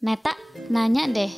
Neta, nanya deh.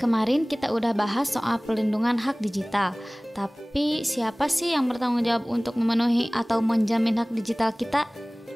Kemarin kita udah bahas soal perlindungan hak digital. Tapi siapa sih yang bertanggung jawab untuk memenuhi atau menjamin hak digital kita?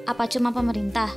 Apa cuma pemerintah?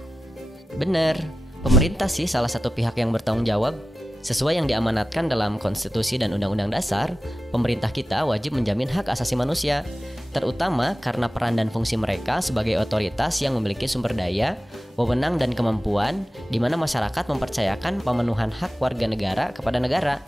Bener, pemerintah sih salah satu pihak yang bertanggung jawab. Sesuai yang diamanatkan dalam konstitusi dan undang-undang dasar, pemerintah kita wajib menjamin hak asasi manusia, terutama karena peran dan fungsi mereka sebagai otoritas yang memiliki sumber daya, wewenang dan kemampuan di mana masyarakat mempercayakan pemenuhan hak warga negara kepada negara.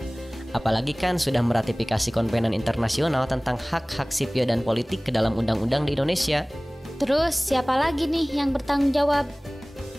Apalagi kan sudah meratifikasi konvenan internasional tentang hak-hak sipil dan politik ke dalam undang-undang di Indonesia. Terus siapa lagi nih yang bertanggung jawab?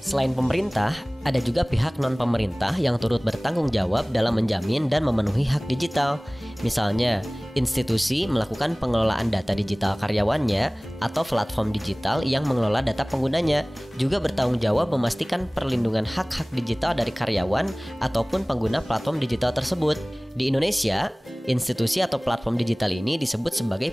Selain pemerintah, ada juga pihak non-pemerintah yang turut bertanggung jawab dalam menjamin dan memenuhi hak digital. Misalnya, institusi melakukan pengelolaan data digital karyawannya atau platform digital yang mengelola data penggunanya, juga bertanggung jawab memastikan perlindungan hak-hak digital dari karyawan ataupun pengguna platform digital tersebut. Di Indonesia, institusi atau platform digital ini disebut sebagai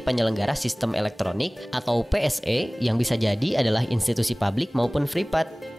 penyelenggara sistem elektronik atau PSE yang bisa jadi adalah institusi publik maupun privat.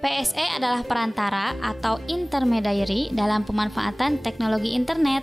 PSE adalah perantara atau intermediary dalam pemanfaatan teknologi internet.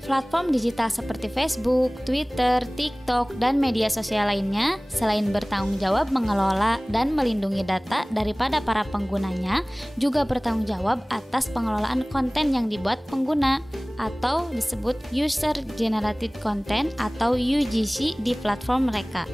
Platform digital seperti Facebook, Twitter, TikTok, dan media sosial lainnya selain bertanggung jawab mengelola dan melindungi data daripada para penggunanya, juga bertanggung jawab atas pengelolaan konten yang dibuat pengguna atau disebut User Generated Content atau UGC di platform mereka.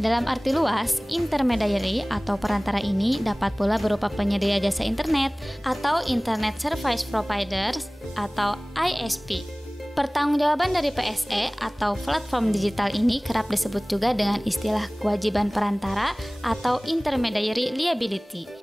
Dalam arti luas, intermediary atau perantara ini dapat pula berupa penyedia jasa internet atau Internet Service Providers atau ISP. Pertanggungjawaban dari PSE atau platform digital ini kerap disebut juga dengan istilah kewajiban perantara atau intermediary liability.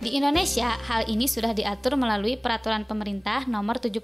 Di Indonesia, hal ini sudah diatur melalui Peraturan Pemerintah Nomor 71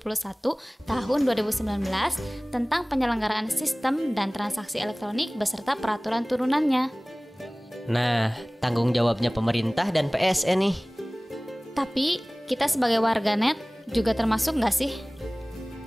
Tahun 2019 tentang penyelenggaraan sistem dan transaksi elektronik beserta peraturan turunannya. Nah, tanggung jawabnya pemerintah dan PSE nih. Tapi, kita sebagai warganet juga termasuk nggak sih?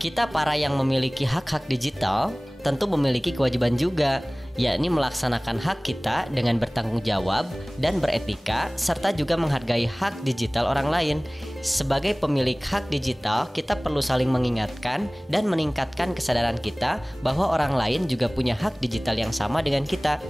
Kita para yang memiliki hak-hak digital tentu memiliki kewajiban juga yakni melaksanakan hak kita dengan bertanggung jawab dan beretika, serta juga menghargai hak digital orang lain. Sebagai pemilik hak digital, kita perlu saling mengingatkan dan meningkatkan kesadaran kita bahwa orang lain juga punya hak digital yang sama dengan kita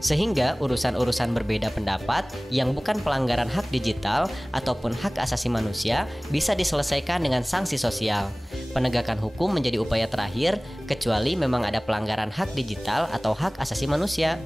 sehingga urusan-urusan berbeda pendapat yang bukan pelanggaran hak digital ataupun hak asasi manusia bisa diselesaikan dengan sanksi sosial. Penegakan hukum menjadi upaya terakhir kecuali memang ada pelanggaran hak digital atau hak asasi manusia.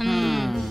Hmm.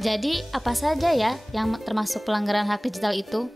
Jadi apa saja ya yang termasuk pelanggaran hak digital itu?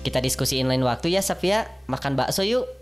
Kita diskusiin lain waktu ya Safia. Makan bakso yuk.